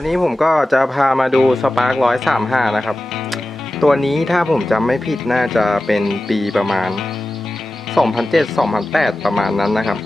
วันนี้ผมก็จะพามาดูสปาร์คร้อยสามห้านะครับ ตัวนี้ถ้าผมจำไม่ผิดน่าจะเป็นปีประมาณ 2007-2008 ประมาณนั้นนะครับ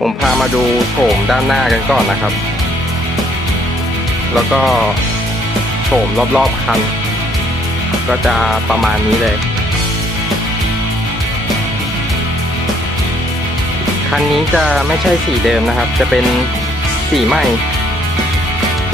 ผมพามาดูโฉมด้านหน้ากันก่อนนะครับ แล้วก็โฉมรอบๆคัน ก็จะประมาณนี้เลย คันนี้จะไม่ใช่สีเดิมนะครับ จะเป็นสีใหม่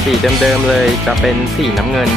สีเดิมๆเลยจะเป็นสีน้ำเงิน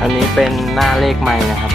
อันนี้เป็นหน้าเลขไม้นะครับ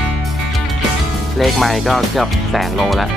เลขไม้ก็เกือบแสนโลแล้ว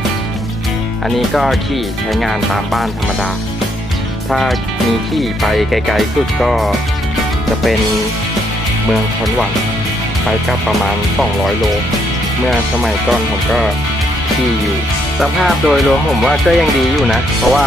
อันนี้ก็ขี่ใช้งานตามบ้านธรรมดา ถ้ามีขี่ไปไกลๆสุดก็จะเป็นเมืองคอนหวันไปกลับประมาณ 200 โล เมื่อสมัยก่อนผมก็ขี่อยู่สภาพโดยรวมผมว่าก็ยังดีอยู่นะ เพราะว่า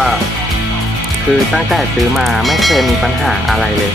คือตั้งแต่ซื้อมาไม่เคยมีปัญหาอะไรเลย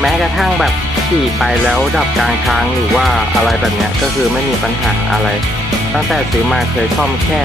แม้กระทั่งแบบขี่ไปแล้วดับกลางทางหรือว่าอะไรแบบเนี้ยก็คือไม่มีปัญหาอะไร ตั้งแต่ซื้อมาเคยซ่อมแค่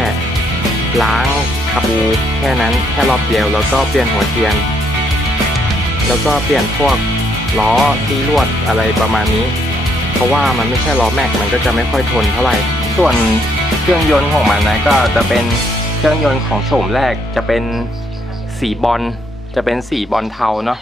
ล้างคาบูแค่นั้นแค่รอบเดียวแล้วก็เปลี่ยนหัวเทียน แล้วก็เปลี่ยนพวกล้อที่ลวดอะไรประมาณนี้ เพราะว่ามันไม่ใช่ล้อแม็กมันก็จะไม่ค่อยทนเท่าไหร่ ส่วนเครื่องยนต์ของมันนะก็จะเป็นเครื่องยนต์ของโฉมแรกจะเป็น สีบอลจะเป็นสีบอลเทาเนาะ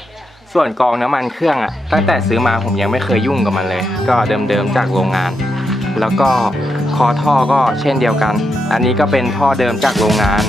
ส่วนกองน้ำมันเครื่องอะตั้งแต่ซื้อมาผมยังไม่เคยยุ่งกับมันเลย ก็เดิมๆจากโรงงาน แล้วก็คอท่อก็เช่นเดียวกัน อันนี้ก็เป็นท่อเดิมจากโรงงาน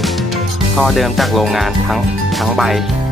ท่อเดิมจากโรงงานทั้งทั้งใบ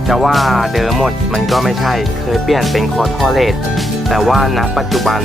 จะว่าเดิมหมดมันก็ไม่ใช่เคยเปลี่ยนเป็นคอท่อเลดแต่ว่าณปัจจุบัน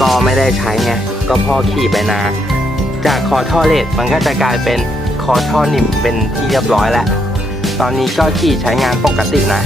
ก็ไม่ได้ใช้ไงก็พ่อขี่ไปนา จากคอท่อเลดมันก็จะกลายเป็นคอท่อนิ่มเป็นที่เรียบร้อยแล้ว ตอนนี้ก็ขี่ใช้งานปกตินะ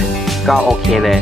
ก็โอเคเลย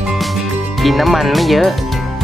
กินน้ำมันไม่เยอะ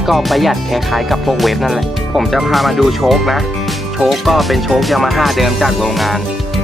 ก็ประหยัดคล้ายๆกับพวกเวฟนั่นแหละ ผมจะพามาดูโชคนะ โชคก็เป็นโชคยามาฮ่าเดิมจากโรงงาน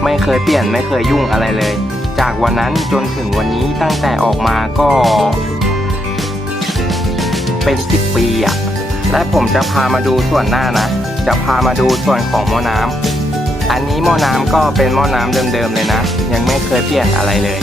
ไม่เคยเปลี่ยนไม่เคยยุ่งอะไรเลย จากวันนั้นจนถึงวันนี้ตั้งแต่ออกมาก็ เป็น 10 ปีอะและผมจะพามาดูส่วนหน้านะ จะพามาดูส่วนของหม้อน้ำอันนี้หม้อน้ำก็เป็นหม้อน้ำเดิมๆเลยนะ ยังไม่เคยเปลี่ยนอะไรเลย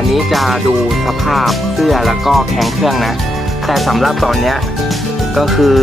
อันนี้จะดูสภาพเสื้อแล้วก็แข็งเครื่องนะ แต่สำหรับตอนนี้ก็คือ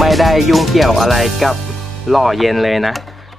ไม่ได้ยุ่งเกี่ยวอะไรกับหล่อเย็นเลยนะ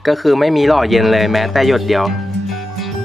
ก็คือไม่มีหล่อเย็นเลยแม้แต่หยดเดียว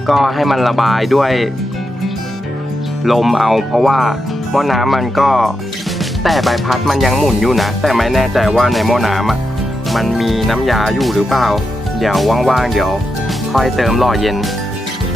ก็ให้มันระบายด้วยลมเอา เพราะว่าหม้อน้ำมันก็แต่ใบพัดมันยังหมุนอยู่นะ แต่ไม่แน่ใจว่าในหม้อน้ำอะมันมีน้ำยาอยู่หรือเปล่า เดี๋ยวว่างๆเดี๋ยวค่อยเติมหล่อเย็น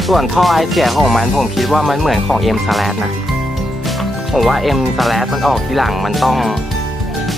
ส่วนท่อไอเสียของมันผมคิดว่ามันเหมือนของ M s l a s นะ ผมว่า M s l a s มันออกทีหลังมันต้อง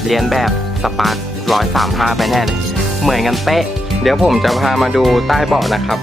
เรียนแบบสปาร์คร้อยสามห้าไปแน่เลยเหมือนกันเป๊ะ เดี๋ยวผมจะพามาดูใต้เบาะนะครับ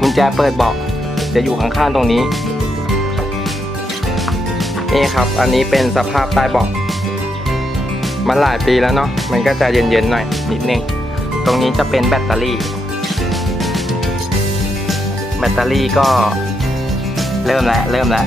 กุญแจเปิดเบาะจะอยู่ข้างๆตรงนี้นี่ครับ อันนี้เป็นสภาพใต้เบาะมันหลายปีแล้วเนาะมันก็จะเย็นๆหน่อยนิดนึง ตรงนี้จะเป็นแบตเตอรี่ แบตเตอรี่ก็เริ่มแล้วเริ่มแล้ว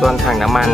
ส่วนถังน้ำมัน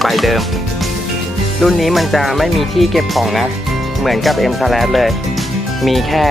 ใบเดิม รุ่นนี้มันจะไม่มีที่เก็บของนะ เหมือนกับ M s l a s เลย มีแค่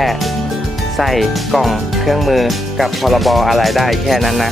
ใส่กล่องเครื่องมือกับพรบอะไรได้แค่นั้นนะ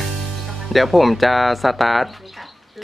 เดี๋ยวผมจะสตาร์ท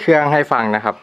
เครื่องให้ฟังนะครับ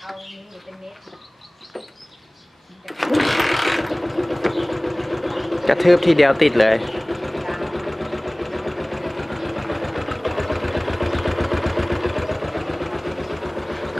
เอานี้หรือเป็นเน็ต กระทืบทีเดียวติดเลย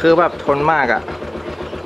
คือแบบทนมากอะ่ะ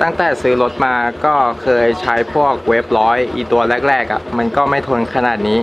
ตั้งแต่ซื้อรถมาก็เคยใช้พวกเวฟร้อยอีตัวแรก ๆอะ่ะ มันก็ไม่ทนขนาดนี้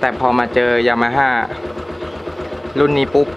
แต่พอมาเจอยามาฮ่ารุ่นนี้ปุ๊บ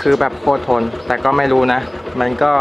คือแบบโคตรทน แต่ก็ไม่รู้นะ มันก็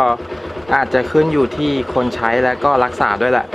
อาจจะขึ้นอยู่ที่คนใช้แล้วก็รักษาด้วยแหละ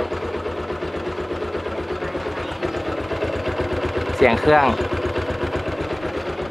เสียงเครื่อง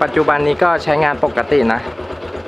ปัจจุบันนี้ก็ใช้งานปกตินะ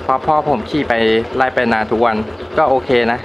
เพราะพ่อผมขี่ไปไล่ไปนาทุกวันก็โอเคนะ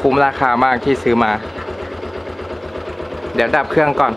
คุ้มราคามากที่ซื้อมา เดี๋ยวดับเครื่องก่อน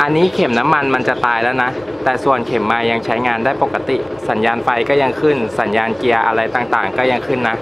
อันนี้เข็มน้ำมันมันจะตายแล้วนะ แต่ส่วนเข็มมายังใช้งานได้ปกติ สัญญาณไฟก็ยังขึ้น สัญญาณเกียร์อะไรต่างๆ ก็ยังขึ้นนะ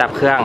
ดับเครื่อง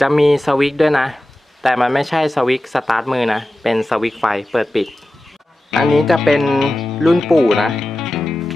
จะมีสวิตช์ด้วยนะ แต่มันไม่ใช่สวิตช์สตาร์ทมือนะ เป็นสวิตช์ไฟเปิดปิด อันนี้จะเป็นรุ่นปู่นะ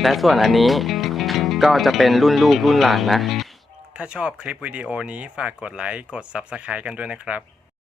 และส่วนอันนี้ก็จะเป็นรุ่นลูกรุ่นหลานนะ ถ้าชอบคลิปวิดีโอนี้ฝากกดไลค์ กด Subscribe กันด้วยนะครับ